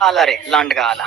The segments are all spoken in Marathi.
आला रे लांडगा आला.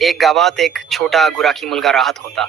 एक गावात एक छोटा गुराखी मुलगा राहत होता.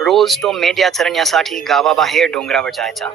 रोज तो मेंढ्या चरण्यासाठी गावाबाहेर डोंगरावर जायचा.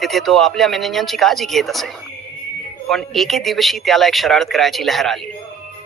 तिथे तो आपल्या मेंढ्यांची काळजी घेत असे. पण एके दिवशी त्याला एक शरारत करायची लहर आली.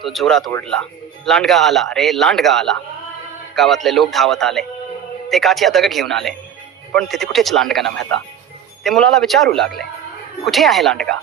तो जोरात ओढला लांडगा आला. रे लांडगा आला. गावातले लोक धावत आले. ते काठ्या दगड घेऊन आले. पण तिथे कुठेच लांडगा न ते मुलाला विचारू लागले. कुठे आहे लांडगा?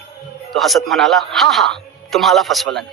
तो हसत म्हणाला हा हा. तुम्हाला फसवलन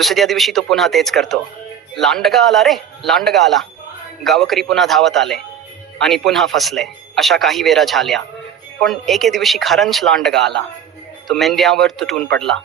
दुसऱ्या दिवशी तो पुन्हा तेच करतो. लांडगा आला रे लांडगा आला. गावकरी पुन्हा धावत आले आणि पुन्हा फसले. अशा काही वेळा झाल्या. पण एके दिवशी खरंच लांडगा आला. तो मेंढ्यावर तुटून पडला.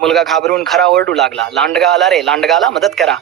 मुलगा घाबरून खरा ओरडू लागला. लांडगा आला रे लांडगा आला मदत करा.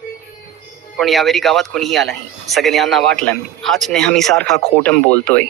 पण यावेळी गावात कुणीही आलं नाही. सगळ्यांना वाटलं हाच नेहमीसारखा खोटम बोलतोय.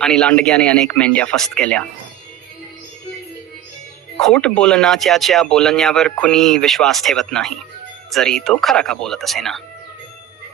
आणि लांडग्याने अनेक मेंढ्या फस्त केल्या. खोट बोलण्याच्या बोलण्यावर कुणी विश्वास ठेवत नाही. जरी तो खरा का बोलत असे ना?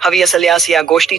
हवी असल्यास या गोष्टी